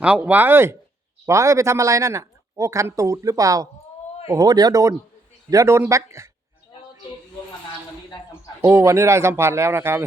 เอาหวาเอ้ยหวาเอ้ยไปทำอะไรนั่นน่ะ โอ้คันตูดหรือเปล่า โอ้โห เดี๋ยวโดน เดี๋ยวโดนแบ็คโอ้วันนี้ได้สัมผัสแล้วนะครับ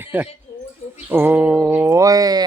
โอ้โห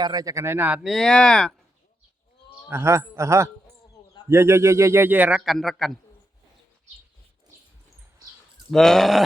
อะไรจะขนาดเนี้ยอะฮะอะฮะเย่เย่เย่เย่เย่รักกันรักกันเบ้อ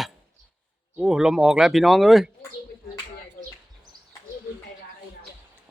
โอ้ลมออกแล้วพี่น้องเอ้ย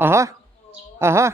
อะฮะอะฮะ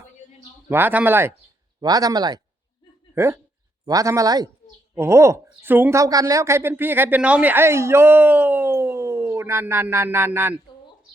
หวาทำอะไรหวาทำอะไรเฮ้ยหวาทำอะไร โอ้โห สูงเท่ากันแล้วใครเป็นพี่ใครเป็นน้องนี่ไอ้ยโยนั่นนั่นนั่นนั่นนั่น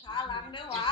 ขาหลังเด้อหวะ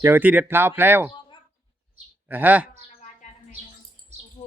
เจอที่เด็ดพลาวแพลวอะฮะโอ้โห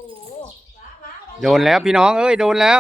โดนแล้วพี่น้องเอ้ยโดนแล้ว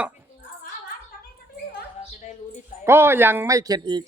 เราจะได้รู้นิสัยก็ยังไม่เข็ดอีก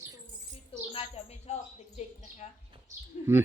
พี่ตูน่าจะไม่ชอบเด็กๆนะคะอืม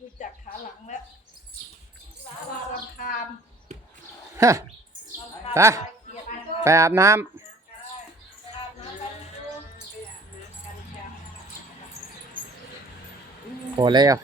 ดูจากขาหลังแล้วว่ารำคาญ ฮะรำคาญไปเกลียดนะไปอาบน้ำพอแล้ว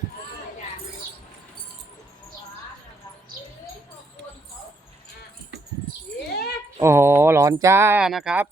โอ้โหหลอนจ้านะครับ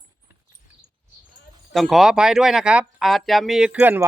ต้องขออภัยด้วยนะครับ อาจจะมีเคลื่อนไหว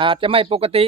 อาจจะไม่ปกติ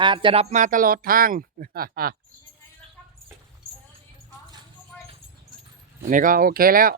อาจจะดับมาตลอดทางอันนี้ก็โอเคแล้ว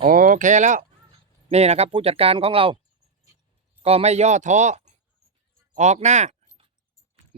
โอเคแล้ว นี่นะครับ ผู้จัดการของเรา ก็ไม่ย่อท้อ ออกหน้า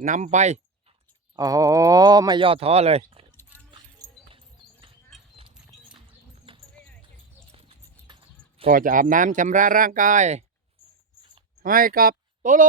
นำไปโอ้โหไม่ย่อท้อเลย ก็จะอาบน้ำชำระร่างกาย ให้กับ โตโล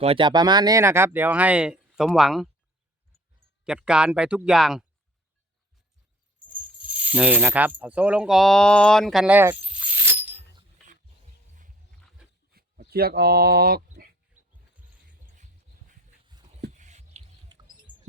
ก็จะประมาณนี้นะครับ เดี๋ยวให้สมหวัง จัดการไปทุกอย่าง นี่นะครับเอาโซ่ลงก่อนคันแรกเอาเชือกออก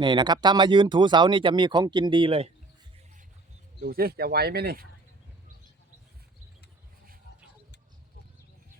นี่นะครับ ถ้ามายืนถูเสานี่จะมีของกินดีเลย ดูสิจะไหวไหมนี่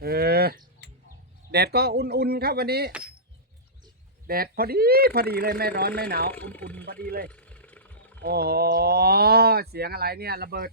เออแดดก็อุ่นๆครับวันนี้ แดดพอดีพอดีเลยไม่ร้อนไม่หนาวอุ่นๆพอดีเลย โอ้โหเสียงอะไรเนี่ย ระเบิด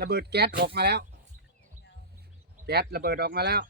ระเบิดแก๊สออกมาแล้ว แก๊สระเบิดออกมาแล้ว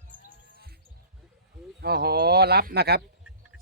โอ้โหรับนะครับ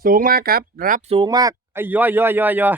สูงมากครับ รับสูงมากไอ้ย่อยย่อยย่อยย่อย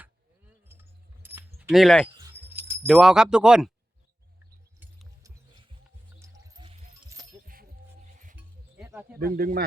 นี่เลยดูเอาครับทุกคน ดึงดึงมา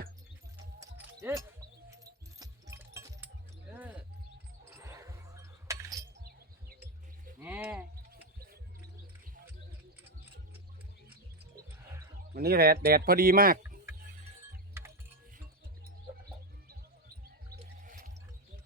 วันนี้แดดแดดพอดีมาก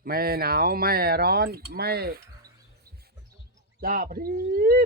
ไม่หนาว ไม่ร้อนไม่จ้าพอดี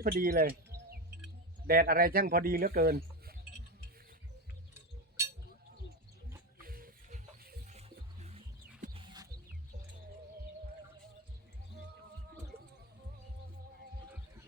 พอดีเลย แดดอะไรช่างพอดีเหลือเกิน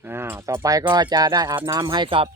อ่าต่อไปก็จะได้อาบน้ำให้กับ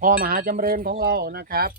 พ่อมหาจำเริญของเรานะครับ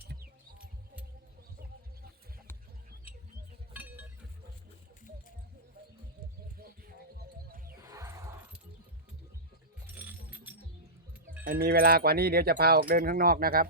ไม่มีเวลากว่านี้เดี๋ยวจะพาออกเดินข้างนอกนะครับ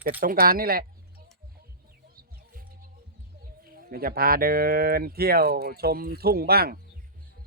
เสร็จสงกรารนี่แหละ เดี๋ยวจะพาเดินเที่ยวชมทุ่งบ้าง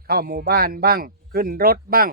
เข้าหมู่บ้านบ้าง ขึ้นรถบ้าง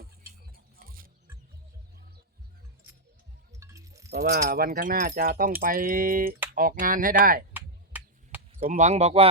เพราะว่าวันข้างหน้าจะต้องไปออกงานให้ได้ สมหวังบอกว่า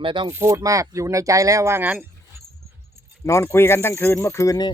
ไม่ต้องพูดมากอยู่ในใจแล้วว่างั้น นอนคุยกันทั้งคืนเมื่อคืนนี้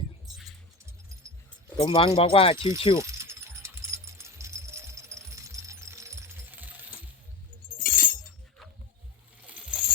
สมหวังบอกว่าชิวๆ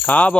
ครับผ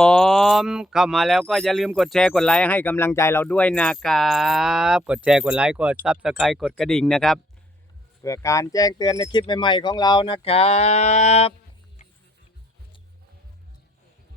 มเข้ามาแล้วก็อย่าลืมกดแชร์กดไลค์ให้กำลังใจเราด้วยนะครับ กดแชร์กดไลค์กดซับสไครต์กดกระดิ่งนะครับ เพื่อการแจ้งเตือนในคลิปใหม่ๆของเรานะครับ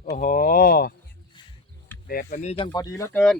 โอ้โหแดดวันนี้จังพอดีเหลือเกิน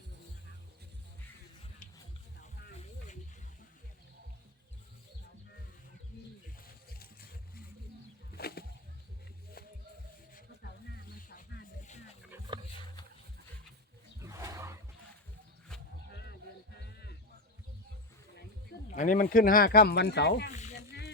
อันนี้มันขึ้นห้าค่ำวันเสาร์เดือนห้า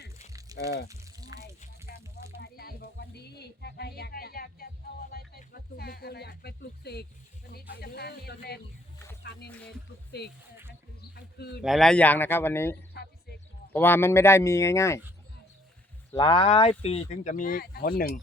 เออใช่อาจารย์บอกว่าวันดีบอกวันดีถ้าใครอยากจะอยากจะเอาอะไรไปปลูกอะไรอยากไปปลูกเสกวันนี้เขาจะพาเนียนเลนจะพาเนียนเลนปลูกเสกทั้งคืนทั้งคืนหลายๆอย่างนะครับ วันนี้พาพิเศษขอเพราะว่ามันไม่ได้มีง่าย ๆ หลายปีถึงจะมีหนหนึ่ง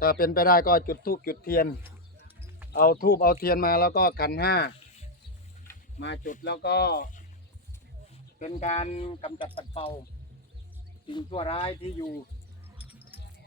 ถ้าเป็นไปได้ก็จุดธูปจุดเทียน เอาทูบเอาเทียนมาแล้วก็ขันห้า มาจุดแล้วก็ เป็นการกำจัดปัดเป่าสิ่งชั่วร้ายที่อยู่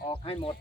ออกให้หมด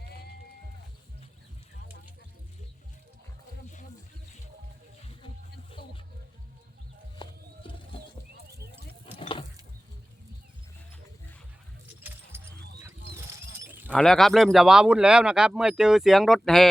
เอาแล้วครับ เริ่มจะว้าวุ่นแล้วนะครับ เมื่อเจอเสียงรถแห่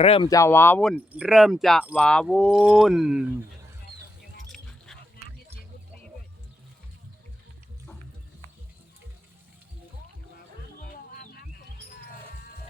เริ่มจะว้าวุ่น เริ่มจะว้าวุ่น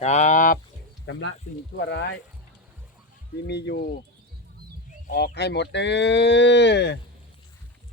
ครับชำระสิ่งชั่วร้าย ที่มีอยู่ ออกให้หมดเด้อ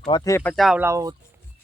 ขอเทพเจ้าเรา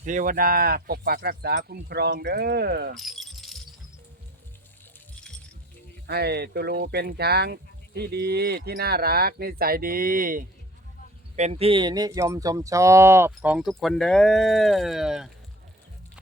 เทวดาปกปักรักษาคุ้มครองเด้อ ให้ตุลูเป็นช้างที่ดีที่น่ารักนิสัยดี เป็นที่นิยมชมชอบของทุกคนเด้อ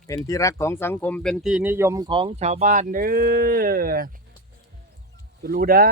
เป็นที่รักของสังคมเป็นที่นิยมของชาวบ้านเด้อตุลูด้า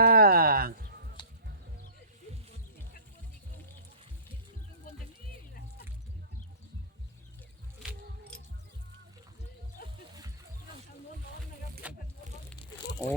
โอ้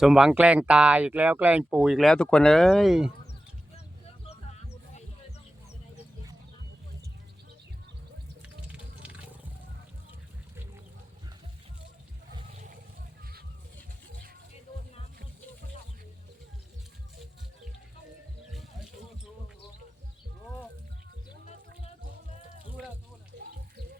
สมหวังแกล้งตายอีกแล้วแกล้งปู่อีกแล้วทุกคนเอ้ย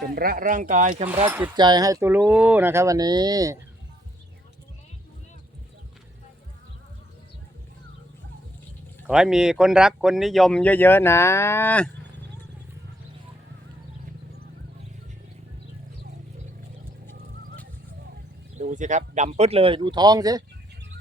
ชำระร่างกายชำระจิตใจให้ตุลูนะครับ วันนี้ ขอให้มีคนรักคนนิยมเยอะๆนะ ดูสิครับดำปึ๊ดเลยดูท้องสิ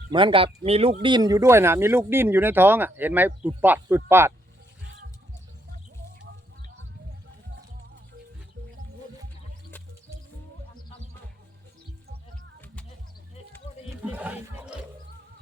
เหมือนกับมีลูกดิ้นอยู่ด้วยนะ มีลูกดิ้นอยู่ในท้องอะ เห็นไหมปุดปาดปุดปาด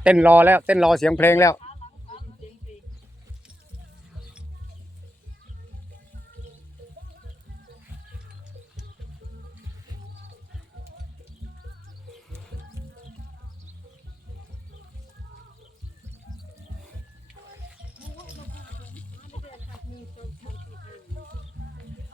เต้นรอแล้ว เต้นรอเสียงเพลงแล้ว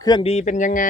รื่องดีเป็นยังไง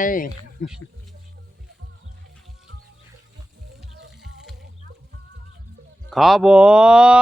ขอบผ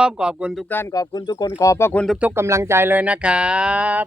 มขอบคุณทุกท่าน ขอบคุณทุกคน ขอบพระคุณทุก ๆกำลังใจเลยนะครับ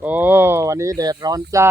โอ้วันนี้แดดร้อนจ้า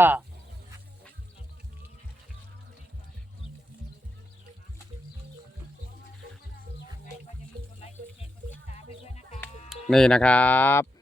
นี่นะครับ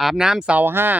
อาบน้ำเสาห้า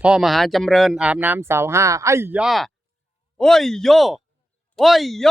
พ่อมหาจำเริญ อาบน้ำเสาห้าไอ้ยาโอ้ยโยโอ้ยโย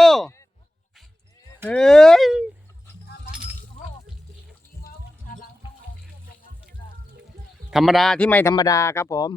เฮ้ยธรรมดาที่ไม่ธรรมดาครับผม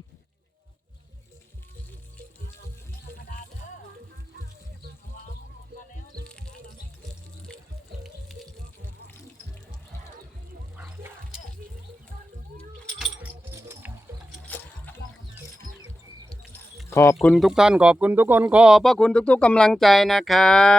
ขอบคุณทุกท่านขอบคุณทุกคนขอบพระคุณทุก ๆกำลังใจนะครั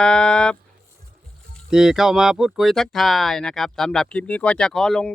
บ ที่เข้ามาพูดคุยทักทายนะครับสำหรับคลิปนี้ก็จะขอลง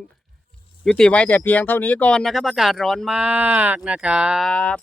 ยุติไว้แต่เพียงเท่านี้ก่อนนะครับ อากาศร้อนมากนะครับ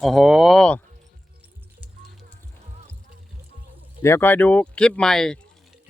โอ้โหเดี๋ยวก็ดูคลิปใหม่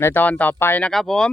ในตอนต่อไปนะครับผม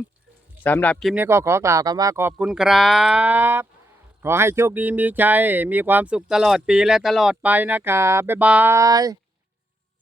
สำหรับคลิปนี้ก็ขอกล่าวคำว่าขอบคุณครับ ขอให้โชคดีมีชัย มีความสุขตลอดปีและตลอดไปนะครับบ๊ายบาย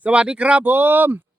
สวัสดีครับผม